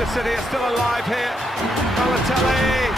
Leicester City are still alive here. Balotelli,